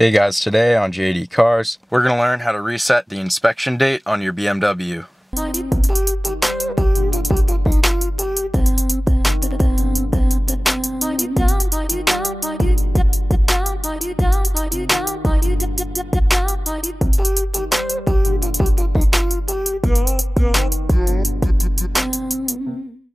Hey guys, today on JD Cars, we're to learn how to reset the inspection date on your BMW.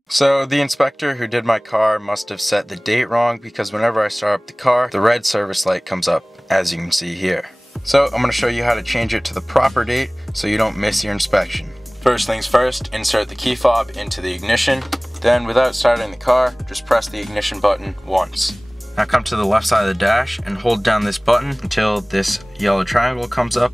So the inspector who did my car must have set the date wrong because whenever I start up the car, the red service light comes up, as you can see here. So I'm going to show you how to change it to the proper date so you don't miss your inspection. First things first, insert the key fob into the ignition. Then without starting the car, just press the ignition button once. Now come to the left side of the dash and hold down this button until this yellow triangle comes up.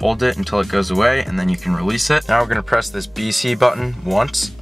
Hold it until it goes away and then you can release it. Now we're going to press this BC button once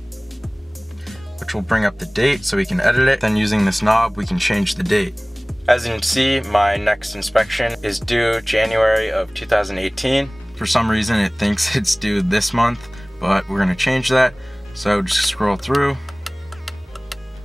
which will bring up the date so we can edit it. Then using this knob, we can change the date. As you can see, my next inspection is due January of 2018. For some reason, it thinks it's due this month, but we're gonna change that. So just scroll through,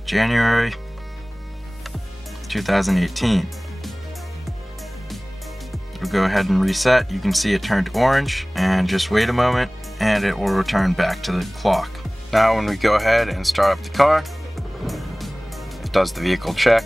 January 2018. We'll go ahead and reset. You can see it turned orange and just wait a moment and it will return back to the clock. Now when we go ahead and start up the car, it does the vehicle check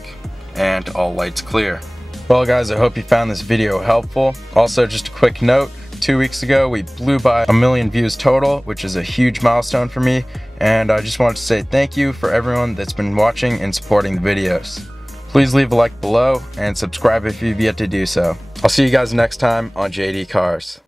and all lights clear. Well guys, I hope you found this video helpful. Also just a quick note, two weeks ago we blew by a million views total, which is a huge milestone for me. And I just wanted to say thank you for everyone that's been watching and supporting the videos. Please leave a like below and subscribe if you've yet to do so. I'll see you guys next time on JD Cars.